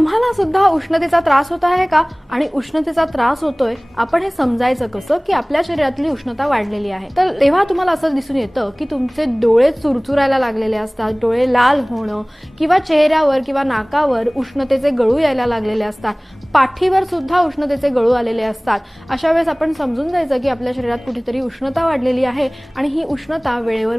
तुम्हाला सुद्धा उष्णतेचा त्रास होत आहे का? आणि उष्णतेचा त्रास होतोय आपण हे समजायचं कसं की आपल्या शरीरातली उष्णता वाढलेली आहे? तर तेव्हा तुम्हाला असं दिसून येतं की तुमचे डोळे चुरचुरायला लागलेले असतात डोळे लाल होणं किंवा चेहऱ्यावर किंवा नाकावर उष्णतेचे गळू यायला लागलेले असतात. पाठीवर सुद्धा उष्णतेचे गळू आलेले असतात. अशा वेळेस आपण समजून जायचं की आपल्या शरीरात कुठेतरी उष्णता वाढलेली आहे आणि ही उष्णता वेळेवर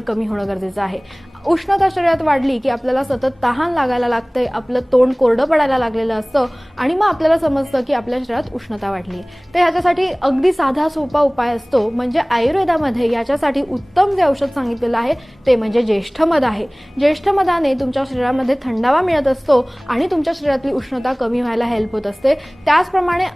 कमी होणं गरजेचं आहे. उष्णता शरीरात वाढली की आपल्याला सतत तहान लागायला लागतंय आपलं तोंड कोरडं पडायला लागलेलं असतं आणि मग आपल्याला समजतं की आपल्या शरीरात उष्णता वाढली. तर ह्याच्यासाठी अगदी साधा सोपा उपाय असतो म्हणजे आयुर्वेदामध्ये याच्यासाठी उत्तम जे औषध सांगितलेलं आहे ते म्हणजे ज्येष्ठमध आहे. ज्येष्ठमधाने तुमच्या शरीरामध्ये थंडावा मिळत असतो आणि तुमच्या शरीरातली उष्णता कमी व्हायला हेल्प होत असते. त्याचप्रमाणे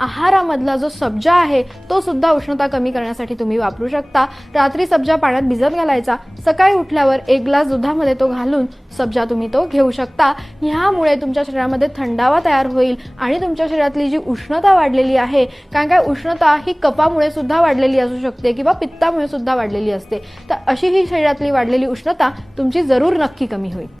आहारामधला जो सब्जा आहे तो सुद्धा उष्णता कमी करण्यासाठी तुम्ही वापरू शकता. रात्री सब्जा पाण्यात भिजत घालायचा. सकाळी उठल्यावर एक ग्लास दुधामध्ये तो घालून सब्जा तुम्ही तो घेऊ शकता. ह्यामुळे तुमच्या शरीरामध्ये थंडावा तयार होईल आणि तुमच्या शरीरातली जी उष्णता वाढलेली आहे कारण काय उष्णता ही कपामुळे सुद्धा वाढलेली असू शकते किंवा पित्तामुळे सुद्धा वाढलेली असते. तर अशी ही शरीरातली वाढलेली उष्णता तुमची जरूर नक्की कमी होईल.